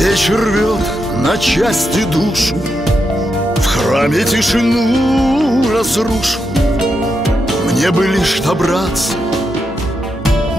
Вечер рвет на части душу В храме тишину разрушу. Мне бы лишь добраться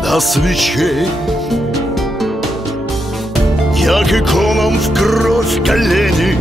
до свечей. Я к иконам в кровь колени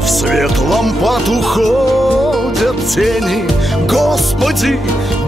В свет лампад уходят тени. Господи,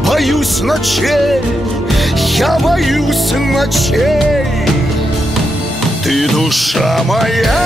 боюсь ночей Я боюсь ночей Ты душа моя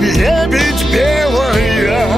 Лебедь белая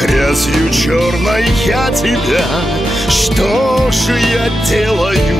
Грязью черной я тебя Что же я делаю?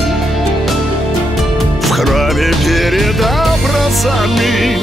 В храме перед образами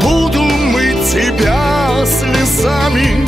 Буду мыть тебя слезами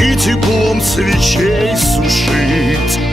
И теплом свечей сушить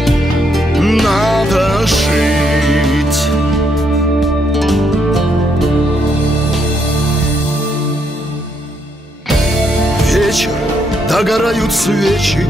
догорают свечи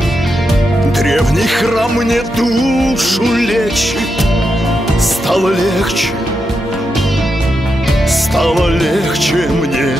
Древний храм мне душу лечит. Стало легче, стало легче мне.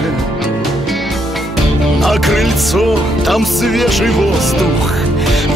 На крыльцо там свежий воздух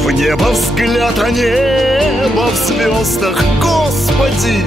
В небо взгляд, а небо в звездах Господи,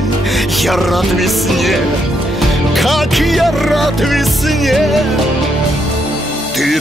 я рад весне Как я рад весне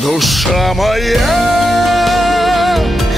душа моя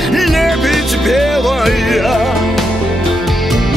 Лебедь белая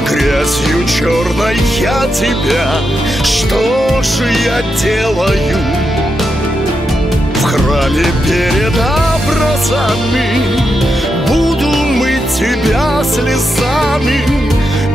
Грязью черной я тебя Что же я делаю? В храме перед образами Буду мыть тебя слезами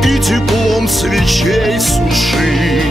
И теплом свечей сушить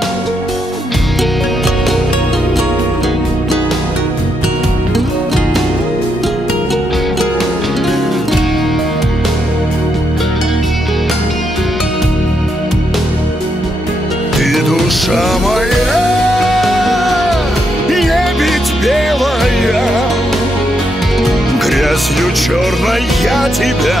черная тебя.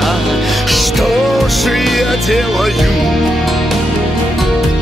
Что же я делаю?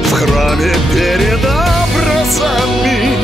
В храме перед образами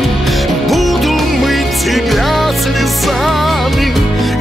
Буду мыть тебя слезами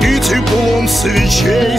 И теплом свечей